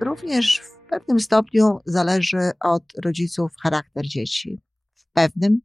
również w pewnym stopniu zależy od rodziców charakter dzieci. W pewnym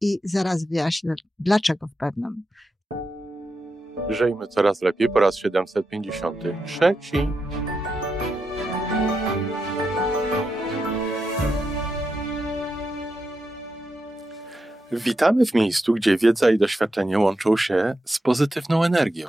i zaraz wyjaśnię, dlaczego w pewnym. Żyjmy coraz lepiej po raz 753. Witamy w miejscu, gdzie wiedza i doświadczenie łączą się z pozytywną energią.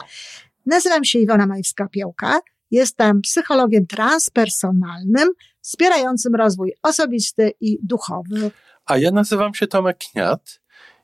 Nazywam się Iwona Majwska-Piołka. Jestem psychologiem transpersonalnym, wspierającym rozwój osobisty i duchowy. A ja nazywam się Tomek Kniat.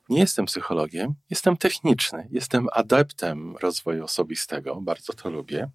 Nie jestem psychologiem, jestem techniczny, jestem adeptem rozwoju osobistego, bardzo to lubię.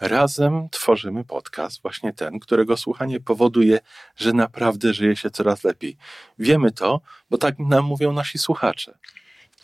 Razem tworzymy podcast, właśnie ten, którego słuchanie powoduje, że naprawdę żyje się coraz lepiej. Wiemy to, bo tak nam mówią nasi słuchacze.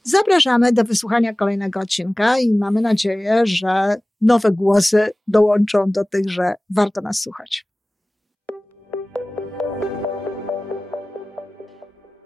Zapraszamy do wysłuchania kolejnego odcinka i mamy nadzieję, że nowe głosy dołączą do tych, że warto nas słuchać.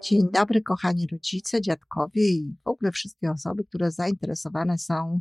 Dzień dobry, kochani rodzice, dziadkowie i w ogóle wszystkie osoby, które zainteresowane są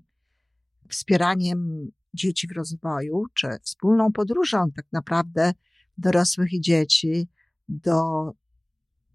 wspieraniem dzieci w rozwoju, czy wspólną podróżą tak naprawdę dorosłych i dzieci do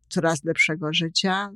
coraz lepszego życia,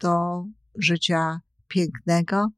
do życia pięknego,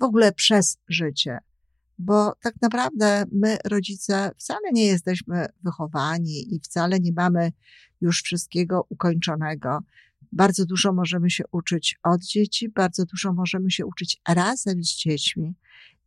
w ogóle przez życie. Bo tak naprawdę my, rodzice, wcale nie jesteśmy wychowani i wcale nie mamy już wszystkiego ukończonego. Bardzo dużo możemy się uczyć od dzieci, bardzo dużo możemy się uczyć razem z dziećmi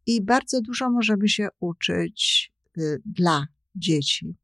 i bardzo dużo możemy się uczyć y, dla dzieci,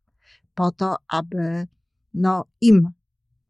po to, aby no, im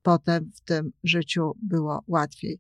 potem w tym życiu było łatwiej.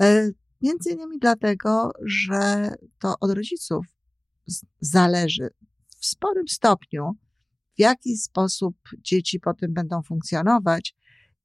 E, między innymi dlatego, że to od rodziców zależy w sporym stopniu, w jaki sposób dzieci potem będą funkcjonować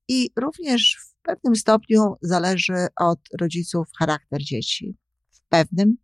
i również w pewnym stopniu zależy od rodziców charakter dzieci. W pewnym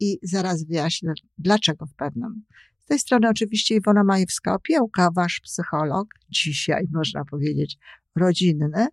i zaraz wyjaśnię, dlaczego w pewnym. Z tej strony oczywiście Iwona Majewska-Opiełka, wasz psycholog, dzisiaj można powiedzieć rodzinny,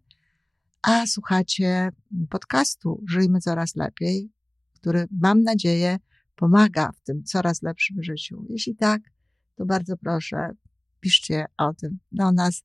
a słuchacie podcastu Żyjmy Coraz Lepiej, który mam nadzieję pomaga w tym coraz lepszym życiu. Jeśli tak, to bardzo proszę, piszcie o tym do nas,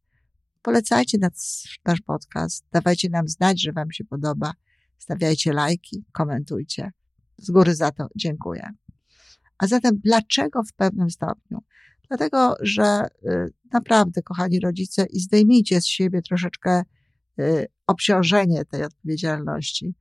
polecajcie nas, nasz podcast, dawajcie nam znać, że Wam się podoba, stawiajcie lajki, komentujcie. Z góry za to dziękuję. A zatem dlaczego w pewnym stopniu? Dlatego, że y, naprawdę, kochani rodzice, i zdejmijcie z siebie troszeczkę y, obciążenie tej odpowiedzialności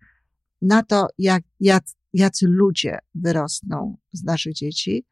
na to, jak, jak, jacy ludzie wyrosną z naszych dzieci,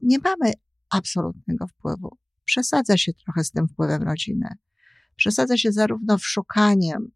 nie mamy absolutnego wpływu. Przesadza się trochę z tym wpływem rodziny. Przesadza się zarówno w szukaniem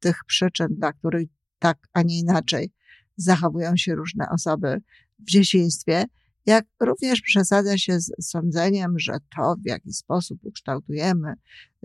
tych przyczyn, dla których tak, a nie inaczej zachowują się różne osoby w dzieciństwie, jak również przesadza się z sądzeniem, że to, w jaki sposób ukształtujemy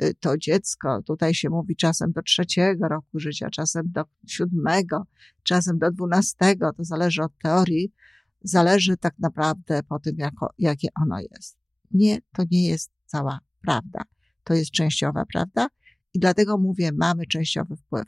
y, to dziecko, tutaj się mówi czasem do trzeciego roku życia, czasem do siódmego, czasem do dwunastego, to zależy od teorii, zależy tak naprawdę po tym, jako, jakie ono jest. Nie, to nie jest cała prawda. To jest częściowa prawda i dlatego mówię, mamy częściowy wpływ.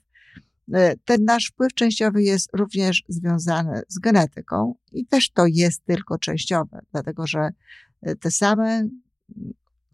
E, ten nasz wpływ częściowy jest również związany z genetyką i też to jest tylko częściowe, dlatego że e, te same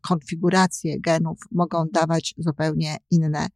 konfiguracje genów mogą dawać zupełnie inne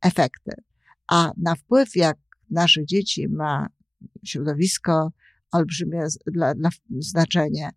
efekty. A na wpływ, jak naszych dzieci ma środowisko, olbrzymie dla, dla znaczenie.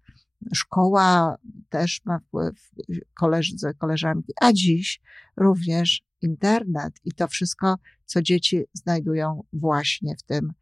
Szkoła też ma wpływ, koleżdzy, koleżanki, a dziś również internet i to wszystko, co dzieci znajdują właśnie w tym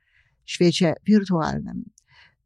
świecie wirtualnym.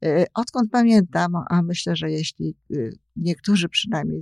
Y, odkąd pamiętam, a myślę, że jeśli y, niektórzy przynajmniej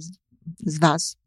z Was,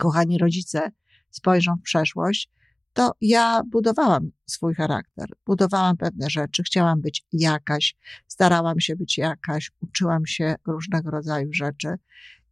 kochani rodzice, spojrzą w przeszłość, to ja budowałam swój charakter, budowałam pewne rzeczy, chciałam być jakaś, starałam się być jakaś, uczyłam się różnego rodzaju rzeczy.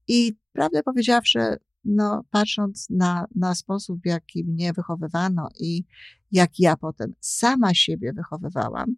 I prawdę powiedziawszy, no, patrząc na, na sposób, w jaki mnie wychowywano i jak ja potem sama siebie wychowywałam,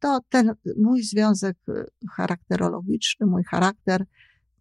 to ten mój związek y, charakterologiczny, mój charakter,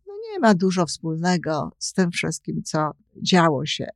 no nie ma dużo wspólnego z tym wszystkim, co działo się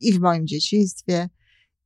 i w moim dzieciństwie,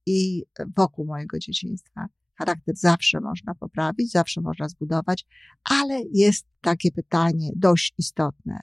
i wokół mojego dzieciństwa. Charakter zawsze można poprawić, zawsze można zbudować, ale jest takie pytanie dość istotne.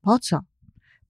Po co?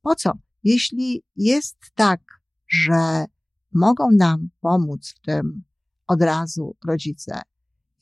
Po co? Jeśli jest tak, że mogą nam pomóc w tym od razu rodzice,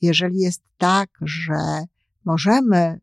jeżeli jest tak, że możemy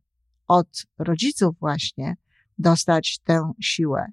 od rodziców właśnie dostać tę siłę,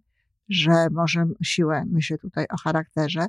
że możemy siłę, myślę tutaj o charakterze,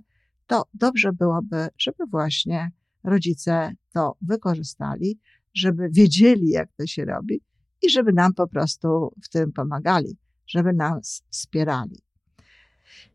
to dobrze byłoby, żeby właśnie rodzice to wykorzystali, żeby wiedzieli, jak to się robi i żeby nam po prostu w tym pomagali, żeby nas wspierali.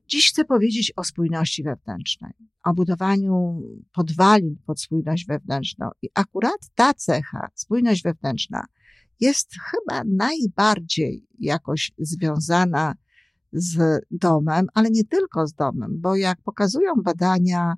Dziś chcę powiedzieć o spójności wewnętrznej, o budowaniu podwalin pod spójność wewnętrzną. I akurat ta cecha, spójność wewnętrzna, jest chyba najbardziej jakoś związana z domem, ale nie tylko z domem, bo jak pokazują badania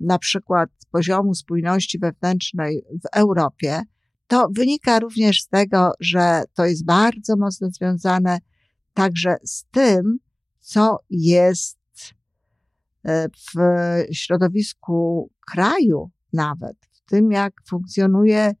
na przykład poziomu spójności wewnętrznej w Europie, to wynika również z tego, że to jest bardzo mocno związane także z tym, co jest e, w środowisku kraju nawet, w tym jak funkcjonuje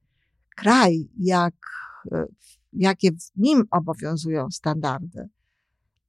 kraj, jak, e, jakie w nim obowiązują standardy.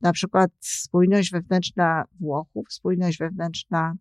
Na przykład spójność wewnętrzna Włochów, spójność wewnętrzna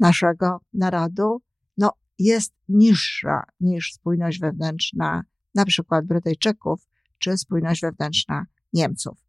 naszego narodu, no, jest niższa niż spójność wewnętrzna na przykład Brytyjczyków, czy spójność wewnętrzna Niemców.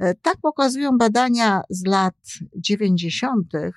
E, tak pokazują badania z lat 90. E,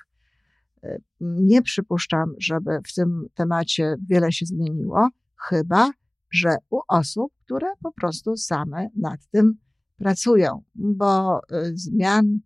nie przypuszczam, żeby w tym temacie wiele się zmieniło, chyba że u osób, które po prostu same nad tym pracują, bo e, zmian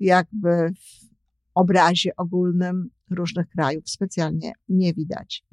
jakby w obrazie ogólnym różnych krajów specjalnie nie widać.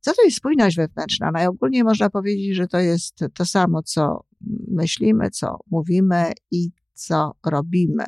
Co to jest spójność wewnętrzna? Najogólniej można powiedzieć, że to jest to samo, co myślimy, co mówimy i co robimy.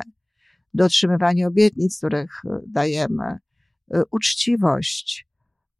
Dotrzymywanie obietnic, których e, dajemy, e, uczciwość.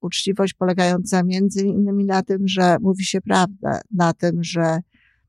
Uczciwość polegająca między innymi na tym, że mówi się prawdę, na tym, że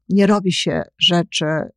nie robi się rzeczy e,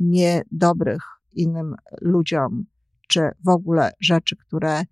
niedobrych innym ludziom, czy w ogóle rzeczy, które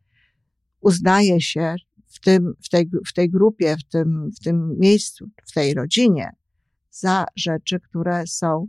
uznaje się w, tym, w, tej, w tej grupie, w tym, w tym miejscu, w tej rodzinie za rzeczy, które są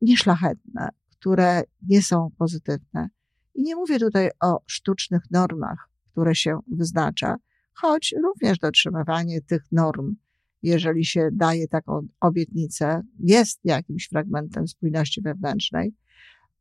nieszlachetne, które nie są pozytywne. I nie mówię tutaj o sztucznych normach, które się wyznacza, choć również dotrzymywanie tych norm, jeżeli się daje taką obietnicę, jest jakimś fragmentem spójności wewnętrznej.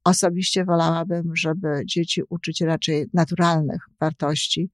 Osobiście wolałabym, żeby dzieci uczyć raczej naturalnych wartości,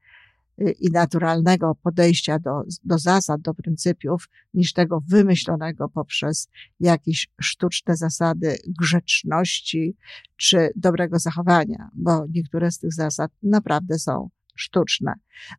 i naturalnego podejścia do, do zasad, do pryncypiów, niż tego wymyślonego poprzez jakieś sztuczne zasady grzeczności czy dobrego zachowania, bo niektóre z tych zasad naprawdę są sztuczne,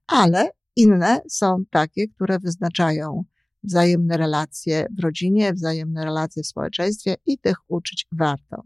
ale inne są takie, które wyznaczają wzajemne relacje w rodzinie, wzajemne relacje w społeczeństwie i tych uczyć warto.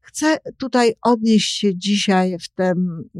Chcę tutaj odnieść się dzisiaj w, tym,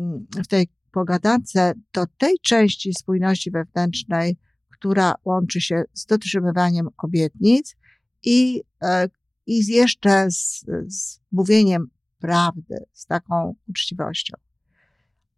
w tej pogadance do tej części spójności wewnętrznej, która łączy się z dotrzymywaniem obietnic i, e, i jeszcze z, z mówieniem prawdy, z taką uczciwością.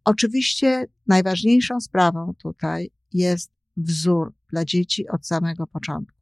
Oczywiście najważniejszą sprawą tutaj jest wzór dla dzieci od samego początku.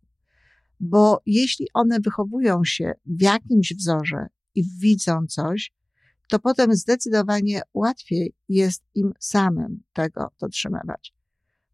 Bo jeśli one wychowują się w jakimś wzorze i widzą coś, to potem zdecydowanie łatwiej jest im samym tego dotrzymywać.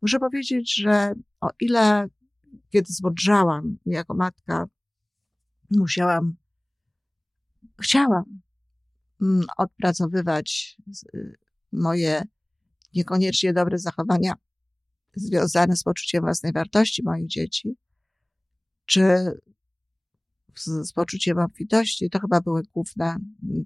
Muszę powiedzieć, że o ile kiedy zmądrzałam jako matka, musiałam, chciałam mm, odpracowywać moje niekoniecznie dobre zachowania związane z poczuciem własnej wartości moich dzieci, czy z, z poczuciem obfitości, to chyba były główne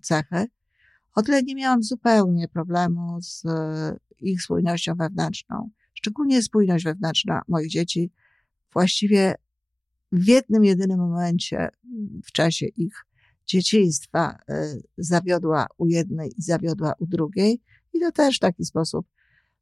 cechy, o tyle nie miałam zupełnie problemu z e, ich spójnością wewnętrzną. Szczególnie spójność wewnętrzna moich dzieci właściwie w jednym, jedynym momencie w czasie ich dzieciństwa e, zawiodła u jednej i zawiodła u drugiej. I to też w taki sposób,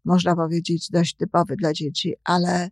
można powiedzieć, dość typowy dla dzieci, ale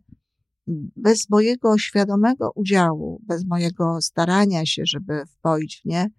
bez mojego świadomego udziału, bez mojego starania się, żeby wpoić w nie,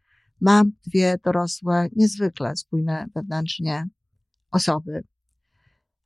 Mam dwie dorosłe, niezwykle spójne wewnętrznie osoby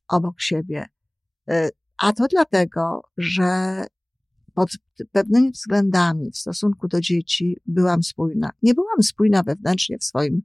obok siebie. Y, a to dlatego, że pod pewnymi względami w stosunku do dzieci byłam spójna. Nie byłam spójna wewnętrznie w swoim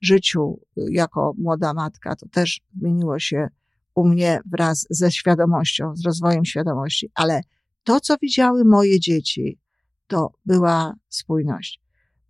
życiu jako młoda matka. To też zmieniło się u mnie wraz ze świadomością, z rozwojem świadomości, ale to, co widziały moje dzieci, to była spójność.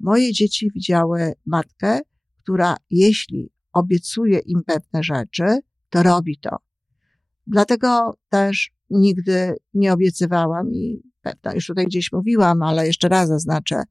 Moje dzieci widziały matkę, która jeśli obiecuje im pewne rzeczy, to robi to. Dlatego też nigdy nie obiecywałam i pewno już tutaj gdzieś mówiłam, ale jeszcze raz zaznaczę,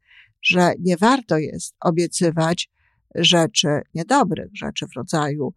że nie warto jest obiecywać rzeczy niedobrych, rzeczy w rodzaju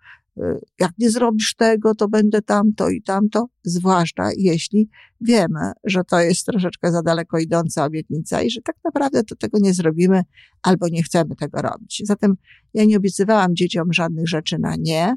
jak nie zrobisz tego, to będę tamto i tamto, zwłaszcza jeśli wiemy, że to jest troszeczkę za daleko idąca obietnica i że tak naprawdę to tego nie zrobimy albo nie chcemy tego robić. Zatem ja nie obiecywałam dzieciom żadnych rzeczy na nie,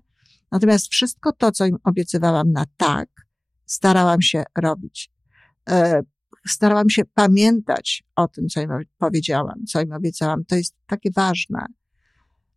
natomiast wszystko to, co im obiecywałam na tak, starałam się robić. E, starałam się pamiętać o tym, co im powiedziałam, co im obiecałam. To jest takie ważne.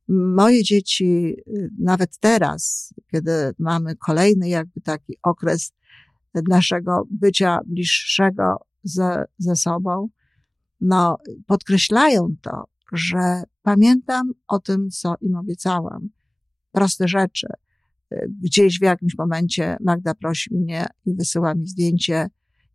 Moje dzieci, y, nawet teraz, kiedy mamy kolejny jakby taki okres naszego bycia bliższego ze, ze sobą, no, podkreślają to, że pamiętam o tym, co im obiecałam. Proste rzeczy. Y, gdzieś w jakimś momencie Magda prosi mnie i wysyła mi zdjęcie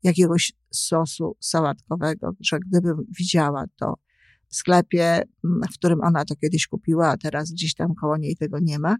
jakiegoś sosu sałatkowego, że gdybym widziała to sklepie, mm, w którym ona to kiedyś kupiła, a teraz gdzieś tam koło niej tego nie ma,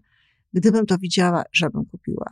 gdybym to widziała, żebym kupiła.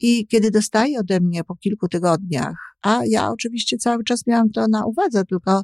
I kiedy dostaje ode mnie po kilku tygodniach, a ja oczywiście cały czas miałam to na uwadze, tylko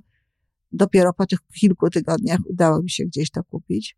dopiero po tych kilku tygodniach udało mi się gdzieś to kupić,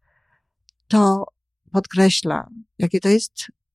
to podkreśla, jakie to jest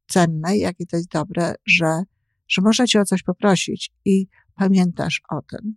cenne, jakie to jest dobre, że, że można cię o coś poprosić i pamiętasz o tym.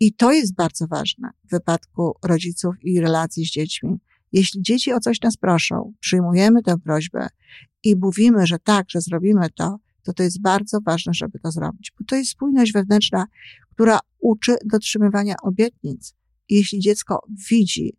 I to jest bardzo ważne w wypadku rodziców i relacji z dziećmi. Jeśli dzieci o coś nas proszą, przyjmujemy tę prośbę i mówimy, że tak, że zrobimy to, to to jest bardzo ważne, żeby to zrobić, bo to jest spójność wewnętrzna, która uczy dotrzymywania obietnic. I jeśli dziecko widzi,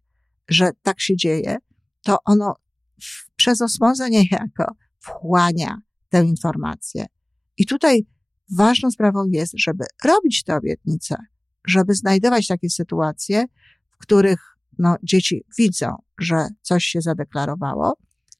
że tak się dzieje, to ono w, przez osmozę niejako wchłania tę informację. I tutaj ważną sprawą jest, żeby robić te obietnice, żeby znajdować takie sytuacje, w których no, dzieci widzą, że coś się zadeklarowało,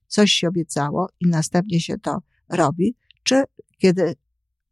coś się obiecało i następnie się to robi, czy kiedy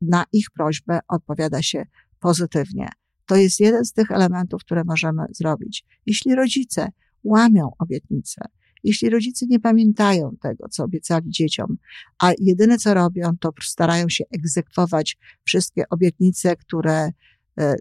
na ich prośbę odpowiada się pozytywnie. To jest jeden z tych elementów, które możemy zrobić. Jeśli rodzice łamią obietnice, jeśli rodzice nie pamiętają tego, co obiecali dzieciom, a jedyne co robią, to starają się egzekwować wszystkie obietnice, które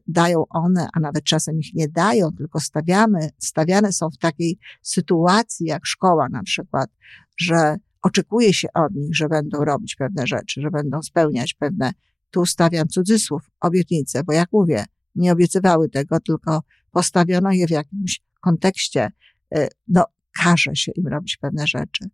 dają one, a nawet czasem ich nie dają, tylko stawiamy, stawiane są w takiej sytuacji jak szkoła na przykład, że oczekuje się od nich, że będą robić pewne rzeczy, że będą spełniać pewne, tu stawiam cudzysłów, obietnice, bo jak mówię, nie obiecywały tego, tylko postawiono je w jakimś kontekście, e, no, każe się im robić pewne rzeczy.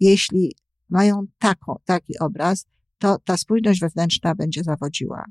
Jeśli mają taką, taki obraz, to ta spójność wewnętrzna będzie zawodziła.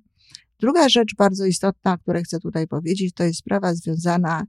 Druga rzecz bardzo istotna, o której chcę tutaj powiedzieć, to jest sprawa związana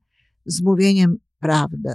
z mówieniem prawdy.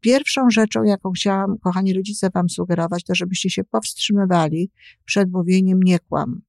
Pierwszą rzeczą, jaką chciałam, kochani rodzice, wam sugerować, to żebyście się powstrzymywali przed mówieniem nie kłam.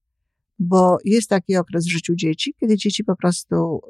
Bo jest taki okres w życiu dzieci, kiedy dzieci po prostu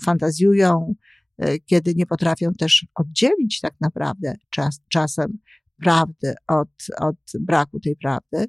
fantazjują, E, kiedy nie potrafią też oddzielić tak naprawdę czas, czasem prawdy od, od braku tej prawdy.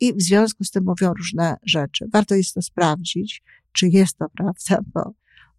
I w związku z tym mówią różne rzeczy. Warto jest to sprawdzić, czy jest to prawda, bo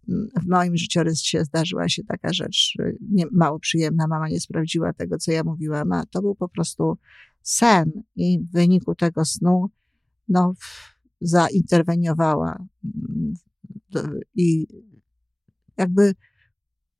mm, w moim życiorysie zdarzyła się taka rzecz nie, mało przyjemna. Mama nie sprawdziła tego, co ja mówiłam, a to był po prostu sen i w wyniku tego snu, no, zainterweniowała mm, i jakby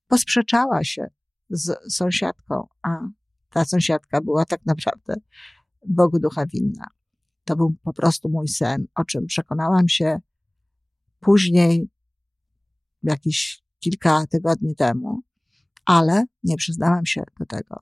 posprzeczała się z sąsiadką, a ta sąsiadka była tak naprawdę Bogu ducha winna. To był po prostu mój sen, o czym przekonałam się później, jakieś kilka tygodni temu, ale nie przyznałam się do tego.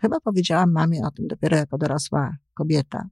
Chyba powiedziałam mamie o tym dopiero jako dorosła kobieta.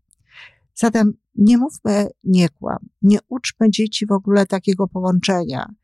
Zatem nie mówmy nie kłam, nie uczmy dzieci w ogóle takiego połączenia,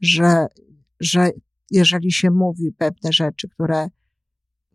że, że jeżeli się mówi pewne rzeczy, które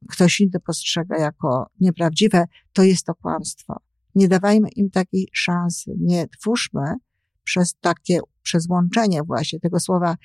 ktoś inny postrzega jako nieprawdziwe, to jest to kłamstwo. Nie dawajmy im takiej szansy. Nie twórzmy przez takie przez łączenie właśnie tego słowa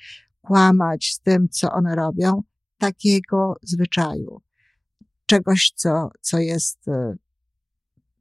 kłamać z tym, co one robią, takiego zwyczaju. Czegoś, co, co jest, e,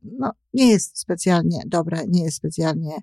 no, nie jest specjalnie dobre, nie jest specjalnie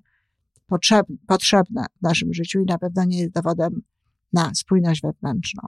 potrzebne w naszym życiu i na pewno nie jest dowodem na spójność wewnętrzną.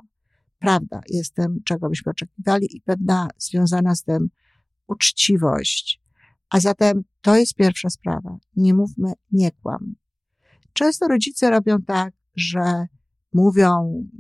Prawda jest tym, czego byśmy oczekiwali i pewna związana z tym uczciwość. A zatem to jest pierwsza sprawa. Nie mówmy, nie kłam. Często rodzice robią tak, że mówią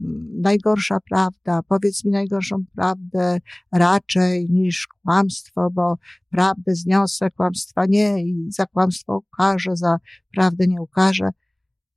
mm, najgorsza prawda, powiedz mi najgorszą prawdę raczej niż kłamstwo, bo prawdę zniosę, kłamstwa nie i za kłamstwo ukażę, za prawdę nie ukażę.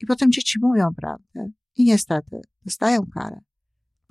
I potem dzieci mówią prawdę i niestety dostają karę.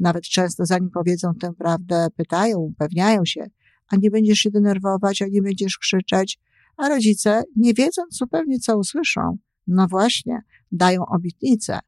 Nawet często zanim powiedzą tę prawdę, pytają, upewniają się, a nie będziesz się denerwować, a nie będziesz krzyczeć, a rodzice, nie wiedząc zupełnie co usłyszą, no właśnie, dają obietnicę,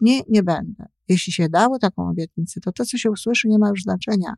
nie, nie będę. Jeśli się dało taką obietnicę, to to, co się usłyszy, nie ma już znaczenia.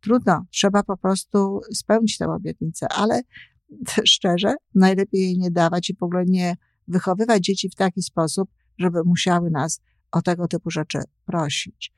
Trudno, trzeba po prostu spełnić tę obietnicę, ale szczerze, najlepiej jej nie dawać i w ogóle nie wychowywać dzieci w taki sposób, żeby musiały nas o tego typu rzeczy prosić.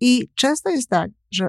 I często jest tak, że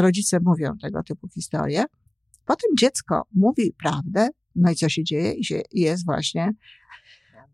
rodzice mówią tego typu historie, potem dziecko mówi prawdę, no i co się dzieje? I się, jest właśnie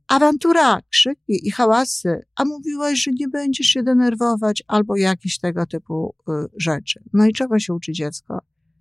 awantura, krzyki i hałasy, a mówiłaś, że nie będziesz się denerwować, albo jakieś tego typu y, rzeczy. No i czego się uczy dziecko?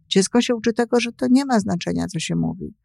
Dziecko się uczy tego, że to nie ma znaczenia, co się mówi.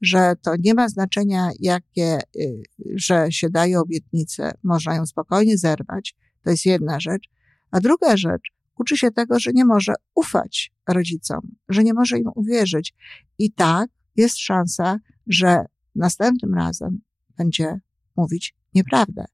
Że to nie ma znaczenia, jakie, y, że się daje obietnice, można ją spokojnie zerwać. To jest jedna rzecz. A druga rzecz, uczy się tego, że nie może ufać rodzicom, że nie może im uwierzyć. I tak jest szansa, że następnym razem będzie mówić nieprawdę.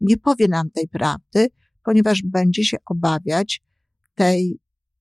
Nie powie nam tej prawdy, ponieważ będzie się obawiać tej,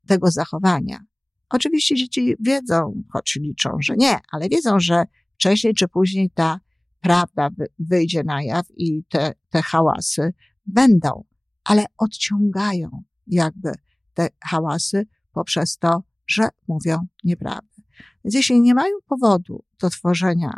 tego zachowania. Oczywiście dzieci wiedzą, choć liczą, że nie, ale wiedzą, że wcześniej czy później ta prawda wyjdzie na jaw i te, te hałasy będą, ale odciągają jakby te hałasy poprzez to, że mówią nieprawdę. Więc jeśli nie mają powodu do tworzenia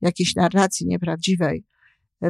jakiejś narracji nieprawdziwej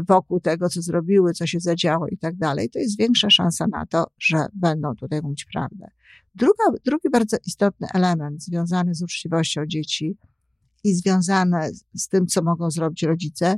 wokół tego, co zrobiły, co się zadziało i tak dalej, to jest większa szansa na to, że będą tutaj mówić prawdę. Druga, drugi bardzo istotny element związany z uczciwością dzieci i związany z tym, co mogą zrobić rodzice,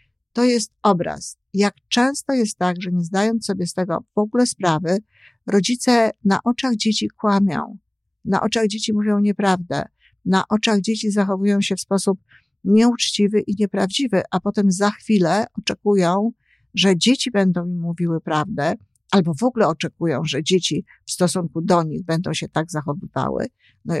to jest obraz. Jak często jest tak, że nie zdając sobie z tego w ogóle sprawy, rodzice na oczach dzieci kłamią, na oczach dzieci mówią nieprawdę, na oczach dzieci zachowują się w sposób nieuczciwy i nieprawdziwy, a potem za chwilę oczekują, że dzieci będą im mówiły prawdę, albo w ogóle oczekują, że dzieci w stosunku do nich będą się tak zachowywały. No i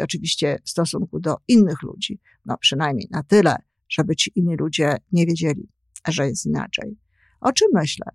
oczywiście w stosunku do innych ludzi, no przynajmniej na tyle, żeby ci inni ludzie nie wiedzieli, że jest inaczej. O czym myślę?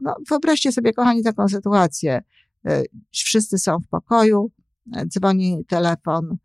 No, wyobraźcie sobie, kochani, taką sytuację. E, wszyscy są w pokoju, e, dzwoni telefon,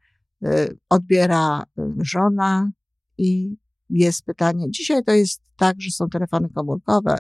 e, odbiera żona, i jest pytanie, dzisiaj to jest tak, że są telefony komórkowe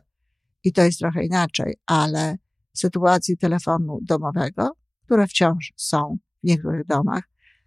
i to jest trochę inaczej, ale w sytuacji telefonu domowego, które wciąż są w niektórych domach,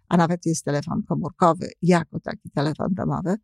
a nawet jest telefon komórkowy jako taki telefon domowy,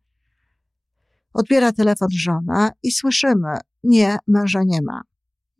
odbiera telefon żona i słyszymy, nie, męża nie ma.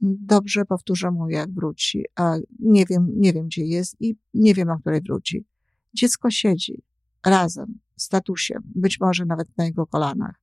Dobrze, powtórzę mu, jak wróci, a nie wiem, nie wiem, gdzie jest i nie wiem, o której wróci. Dziecko siedzi razem statusiem, być może nawet na jego kolanach.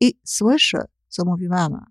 I słyszy, co mówi mama.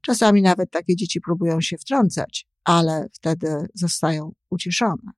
Czasami nawet takie dzieci próbują się wtrącać, ale wtedy zostają uciszone.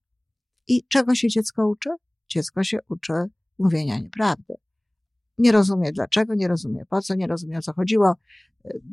I czego się dziecko uczy? Dziecko się uczy mówienia nieprawdy. Nie rozumie dlaczego, nie rozumie po co, nie rozumie o co chodziło.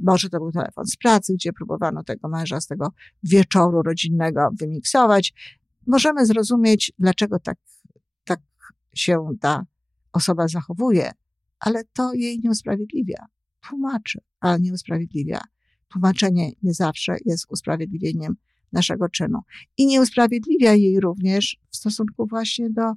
Może to był telefon z pracy, gdzie próbowano tego męża z tego wieczoru rodzinnego wymiksować. Możemy zrozumieć, dlaczego tak się ta osoba zachowuje, ale to jej nie usprawiedliwia. Tłumaczy, ale nie usprawiedliwia. Tłumaczenie nie zawsze jest usprawiedliwieniem naszego czynu. I nie usprawiedliwia jej również w stosunku właśnie do,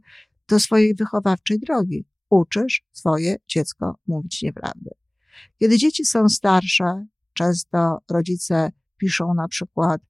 do swojej wychowawczej drogi. Uczysz swoje dziecko mówić nieprawdę. Kiedy dzieci są starsze, często rodzice piszą na przykład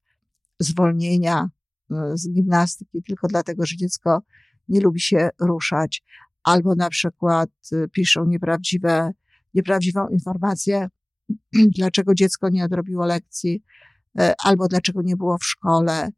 zwolnienia y, z gimnastyki tylko dlatego, że dziecko nie lubi się ruszać, albo na przykład y, piszą nieprawdziwe, nieprawdziwą informację dlaczego dziecko nie odrobiło lekcji, e, albo dlaczego nie było w szkole.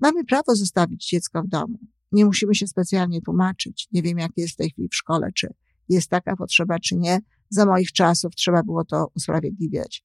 Mamy prawo zostawić dziecko w domu. Nie musimy się specjalnie tłumaczyć. Nie wiem, jak jest w tej chwili w szkole, czy jest taka potrzeba, czy nie. Za moich czasów trzeba było to usprawiedliwiać.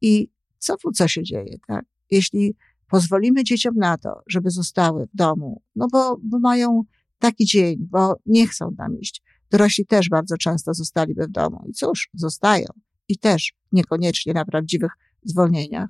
I co co się dzieje, tak? Jeśli pozwolimy dzieciom na to, żeby zostały w domu, no bo, bo mają taki dzień, bo nie chcą tam iść. Dorośli też bardzo często zostaliby w domu. I cóż, zostają. I też niekoniecznie na prawdziwych zwolnieniach.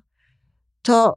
To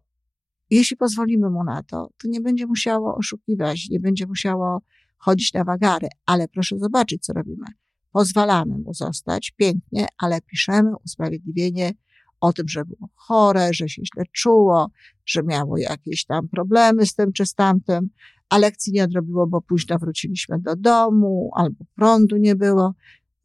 jeśli pozwolimy mu na to, to nie będzie musiało oszukiwać, nie będzie musiało chodzić na wagary. Ale proszę zobaczyć, co robimy. Pozwalamy mu zostać pięknie, ale piszemy usprawiedliwienie o tym, że było chore, że się źle czuło, że miało jakieś tam problemy z tym czy z tamtym, a lekcji nie odrobiło, bo późno wróciliśmy do domu, albo prądu nie było.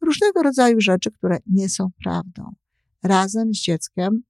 Różnego rodzaju rzeczy, które nie są prawdą. Razem z dzieckiem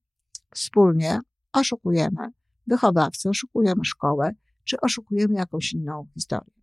wspólnie oszukujemy wychowawcę, oszukujemy szkołę, czy oszukujemy jakąś inną historię.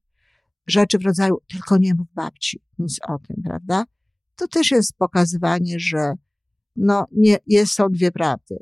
Rzeczy w rodzaju tylko nie mów babci, nic o tym, prawda? To też jest pokazywanie, że no, nie, jest, są dwie prawdy.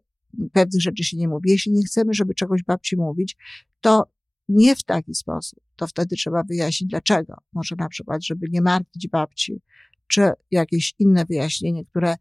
Pewnych rzeczy się nie mówi. Jeśli nie chcemy, żeby czegoś babci mówić, to nie w taki sposób. To wtedy trzeba wyjaśnić dlaczego. Może na przykład, żeby nie martwić babci, czy jakieś inne wyjaśnienie, które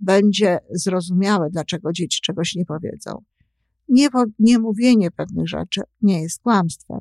będzie zrozumiałe, dlaczego dzieci czegoś nie powiedzą. Nie, nie mówienie pewnych rzeczy nie jest kłamstwem,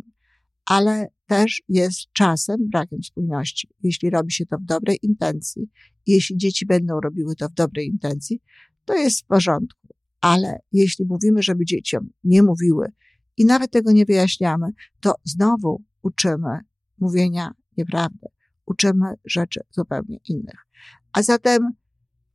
ale też jest czasem brakiem spójności. Jeśli robi się to w dobrej intencji, jeśli dzieci będą robiły to w dobrej intencji, to jest w porządku. Ale jeśli mówimy, żeby dzieciom nie mówiły i nawet tego nie wyjaśniamy, to znowu uczymy mówienia nieprawdy. Uczymy rzeczy zupełnie innych. A zatem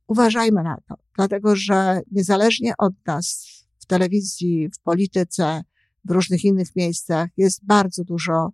uważajmy na to, dlatego że niezależnie od nas telewizji, w polityce, w różnych innych miejscach jest bardzo dużo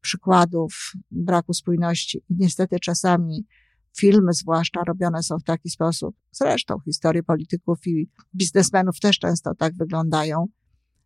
przykładów braku spójności i niestety czasami filmy zwłaszcza robione są w taki sposób. Zresztą historie polityków i biznesmenów też często tak wyglądają,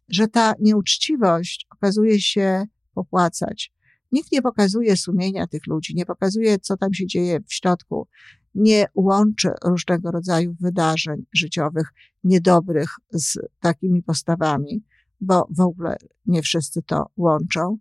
że ta nieuczciwość okazuje się popłacać. Nikt nie pokazuje sumienia tych ludzi, nie pokazuje, co tam się dzieje w środku, nie łączy różnego rodzaju wydarzeń życiowych niedobrych z takimi postawami, bo w ogóle nie wszyscy to łączą.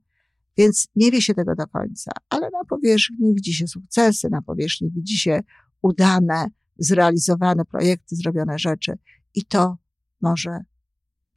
Więc nie wie się tego do końca, ale na powierzchni widzi się sukcesy, na powierzchni widzi się udane, zrealizowane projekty, zrobione rzeczy i to może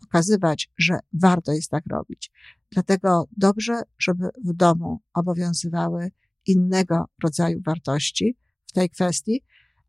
pokazywać, że warto jest tak robić. Dlatego dobrze, żeby w domu obowiązywały innego rodzaju wartości w tej kwestii,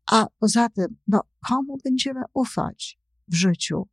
a poza tym, no, komu będziemy ufać w życiu,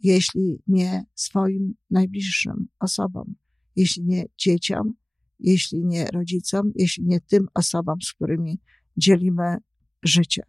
jeśli nie swoim najbliższym osobom? jeśli nie dzieciom, jeśli nie rodzicom, jeśli nie tym osobom, z którymi dzielimy życie.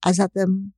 A zatem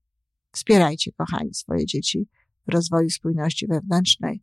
wspierajcie, kochani, swoje dzieci w rozwoju spójności wewnętrznej,